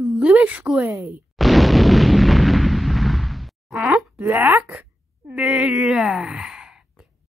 Lewis Gray. Huh? Black? Black.